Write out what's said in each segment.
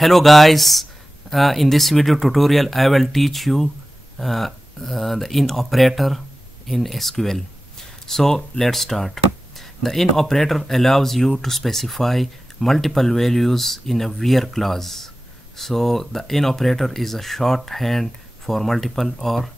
hello guys. Uh, in this video tutorial I will teach you uh, uh, the in operator in SQL so let's start. The in operator allows you to specify multiple values in a where clause. So the in operator is a shorthand for multiple or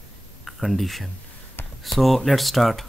condition. So let's start.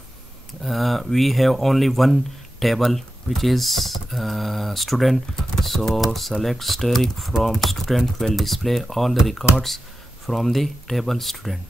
Uh, we have only one table which is uh, student. So select steric from student will display all the records from the table student.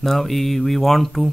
Now we, want to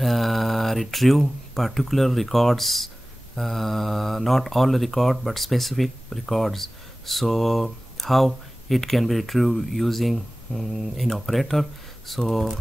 uh, retrieve particular records uh, not all the record but specific records. So how it can be retrieved using um, in operator? So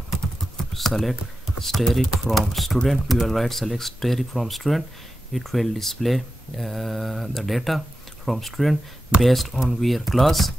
select steric from student. We will write select steric from student it will display uh, the data from student based on where clause.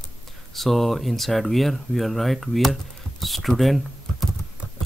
So inside where we will write where student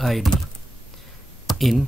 id in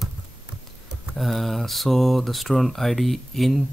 uh, so the student id in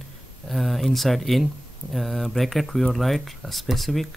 uh, inside in uh, bracket we will write a specific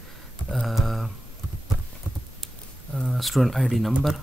uh, uh, student id number.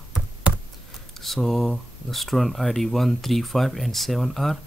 So the student id 1 3 5 and 7 are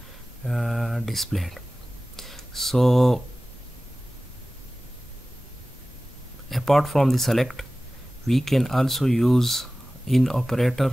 uh, displayed. So apart from the select we can also use in operator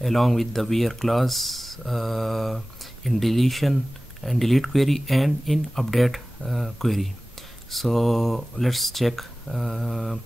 along with the where clause uh, in deletion and delete query and in update uh, query. So let's check uh,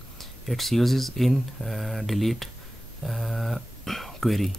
its uses in uh, delete uh, query.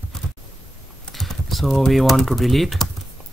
So we want to delete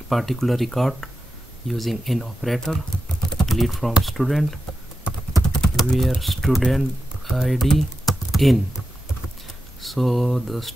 particular record using in operator delete from student where student id in. So the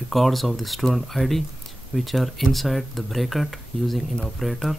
records of the student id which are inside the bracket using in operator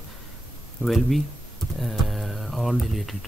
will be uh, all deleted.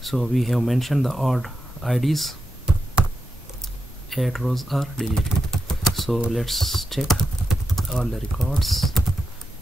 So we have mentioned the odd IDs 8 rows are deleted so let's check all the records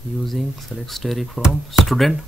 using select steric from student.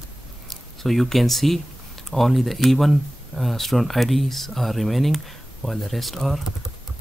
So you can see only the even uh, student IDs are remaining while the rest are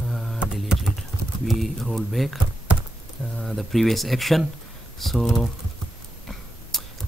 uh, deleted. We roll back uh, the previous action. So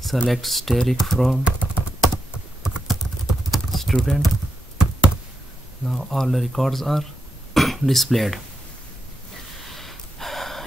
select steric from student. Now all the records are displayed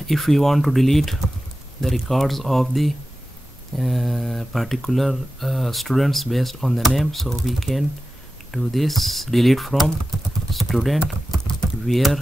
if we want to delete the records of the uh, particular uh, students based on the name so we can do this delete from student where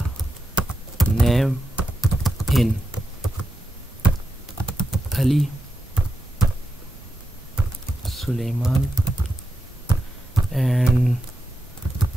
name in. Ali Suleiman and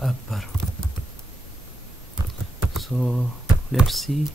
Akbar. So let's see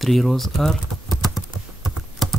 three rows are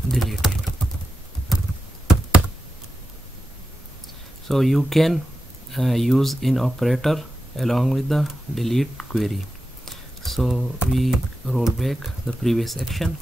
deleted. So you can uh, use in operator along with the delete query. So we roll back the previous action.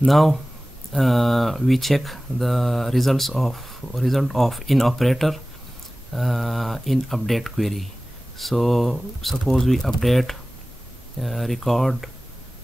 Now uh, we check the results of result of in operator uh, in update query. So suppose we update uh, record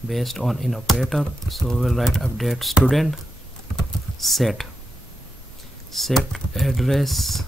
based on in operator. So we'll write update student set. Set address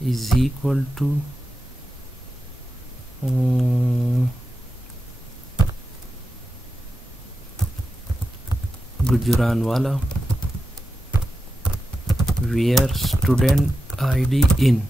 is equal to um, Gujranwala where student id in.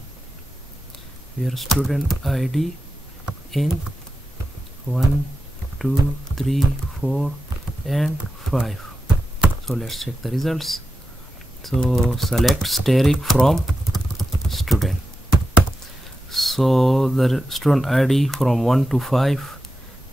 Where student id in 1 2 3 4 and 5 so let's check the results. So select steric from student. So the student id from 1 to 5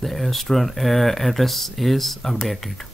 the student uh, address is updated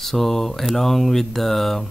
so along with the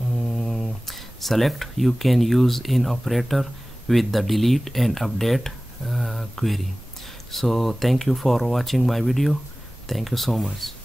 um, select you can use in operator with the delete and update uh, query. So thank you for watching my video. Thank you so much